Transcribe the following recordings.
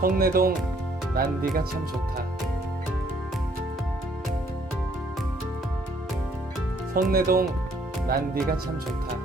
성내동 난디가 참 좋다. 성내동 난디가 참 좋다.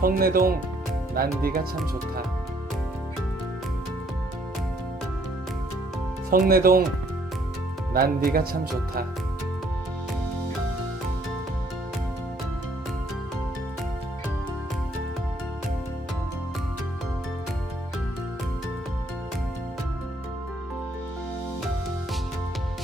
성내동 난디가 참 좋다. 성내동 난디가 참 좋다.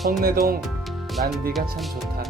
성내동 난디가 참 좋다.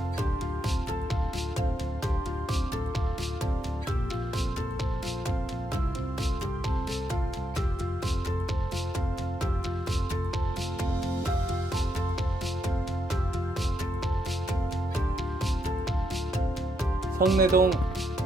성내동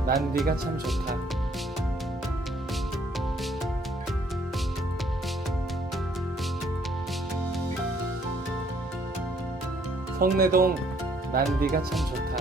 난디가 참 좋다. 성내동 난디가 참 좋다.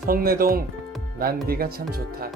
성내동 난디가 참 좋다.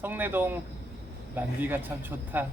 성내동 난디가 참 좋다.